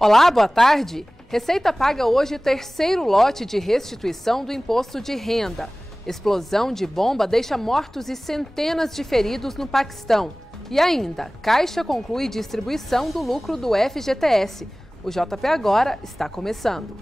Olá, boa tarde. Receita paga hoje terceiro lote de restituição do imposto de renda. Explosão de bomba deixa mortos e centenas de feridos no Paquistão. E ainda, Caixa conclui distribuição do lucro do FGTS. O JP Agora está começando.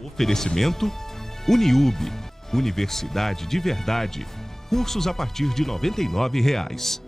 Oferecimento Uniub, Universidade de Verdade. Cursos a partir de 99 reais.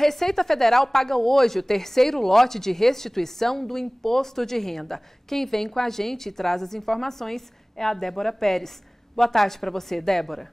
Receita Federal paga hoje o terceiro lote de restituição do imposto de renda. Quem vem com a gente e traz as informações é a Débora Pérez. Boa tarde para você, Débora.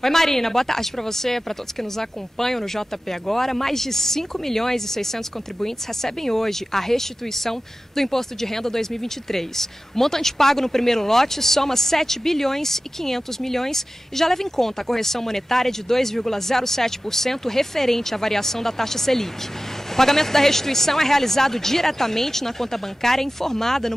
Oi Marina, boa tarde para você, para todos que nos acompanham no JP Agora. Mais de 5 milhões e 600 contribuintes recebem hoje a restituição do Imposto de Renda 2023. O montante pago no primeiro lote soma 7 bilhões e 500 milhões e já leva em conta a correção monetária de 2,07% referente à variação da taxa Selic. Pagamento da restituição é realizado diretamente na conta bancária informada no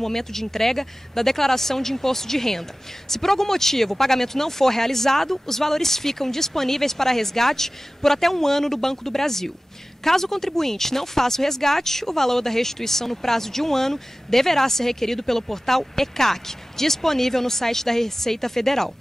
momento de entrega da declaração de imposto de renda. Se por algum motivo o pagamento não for realizado, os valores ficam disponíveis para resgate por até um ano no Banco do Brasil. Caso o contribuinte não faça o resgate, o valor da restituição no prazo de um ano deverá ser requerido pelo portal ECAC, disponível no site da Receita Federal.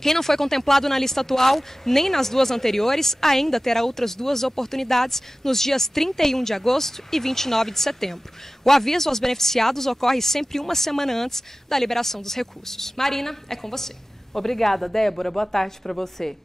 Quem não foi contemplado na lista atual, nem nas duas anteriores, ainda terá outras duas oportunidades nos dias 31 de agosto e 29 de setembro. O aviso aos beneficiados ocorre sempre uma semana antes da liberação dos recursos. Marina, é com você. Obrigada, Débora. Boa tarde para você.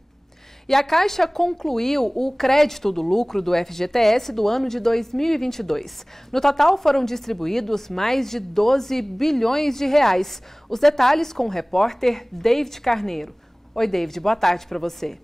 E a Caixa concluiu o crédito do lucro do FGTS do ano de 2022. No total, foram distribuídos mais de 12 bilhões de reais. Os detalhes com o repórter David Carneiro. Oi, David, boa tarde para você.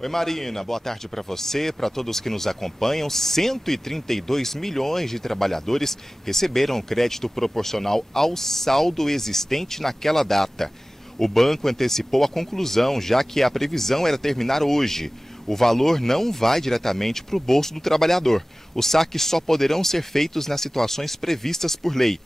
Oi, Marina. Boa tarde para você, para todos que nos acompanham. 132 milhões de trabalhadores receberam crédito proporcional ao saldo existente naquela data. O banco antecipou a conclusão, já que a previsão era terminar hoje. O valor não vai diretamente para o bolso do trabalhador. Os saques só poderão ser feitos nas situações previstas por lei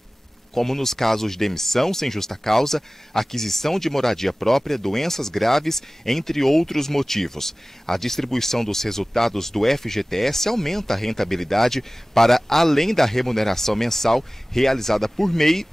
como nos casos de demissão sem justa causa, aquisição de moradia própria, doenças graves, entre outros motivos. A distribuição dos resultados do FGTS aumenta a rentabilidade para além da remuneração mensal realizada por meio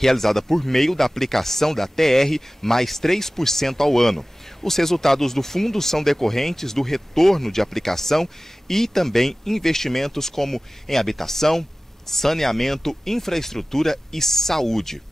realizada por meio da aplicação da TR mais 3% ao ano. Os resultados do fundo são decorrentes do retorno de aplicação e também investimentos como em habitação, saneamento, infraestrutura e saúde.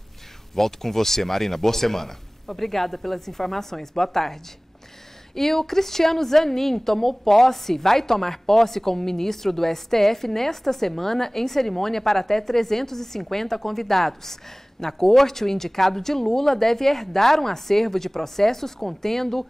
Volto com você, Marina. Boa semana. Obrigada pelas informações. Boa tarde. E o Cristiano Zanin tomou posse, vai tomar posse como ministro do STF nesta semana em cerimônia para até 350 convidados. Na corte, o indicado de Lula deve herdar um acervo de processos contendo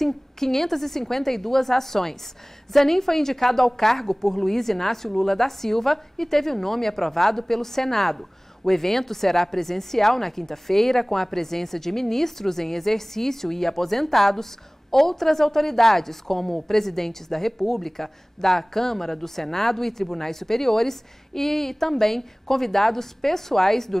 552 ações. Zanin foi indicado ao cargo por Luiz Inácio Lula da Silva e teve o nome aprovado pelo Senado. O evento será presencial na quinta-feira, com a presença de ministros em exercício e aposentados, outras autoridades, como presidentes da República, da Câmara, do Senado e tribunais superiores, e também convidados pessoais do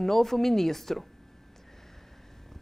novo ministro.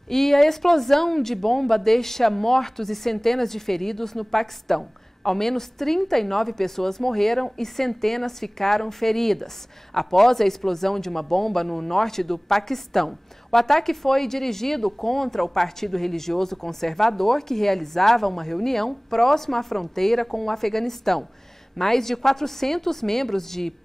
E a explosão de bomba deixa mortos e centenas de feridos no Paquistão. Ao menos 39 pessoas morreram e centenas ficaram feridas após a explosão de uma bomba no norte do Paquistão. O ataque foi dirigido contra o Partido Religioso Conservador, que realizava uma reunião próximo à fronteira com o Afeganistão. Mais de 400 membros de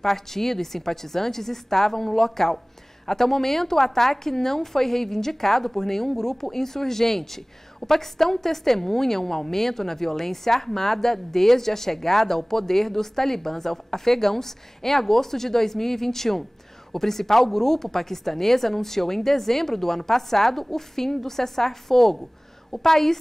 partido e simpatizantes estavam no local. Até o momento, o ataque não foi reivindicado por nenhum grupo insurgente. O Paquistão testemunha um aumento na violência armada desde a chegada ao poder dos talibãs afegãos em agosto de 2021. O principal grupo paquistanês anunciou em dezembro do ano passado o fim do cessar-fogo. O país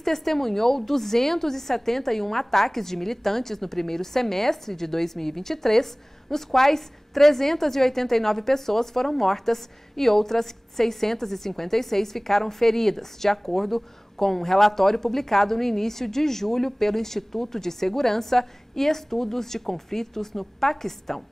testemunhou 271 ataques de militantes no primeiro semestre de 2023, nos quais 389 pessoas foram mortas e outras 656 ficaram feridas, de acordo com um relatório publicado no início de julho pelo Instituto de Segurança e Estudos de Conflitos no Paquistão.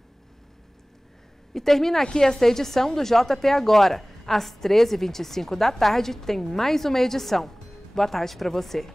E termina aqui esta edição do JP Agora. Às 13h25 da tarde tem mais uma edição. Boa tarde para você.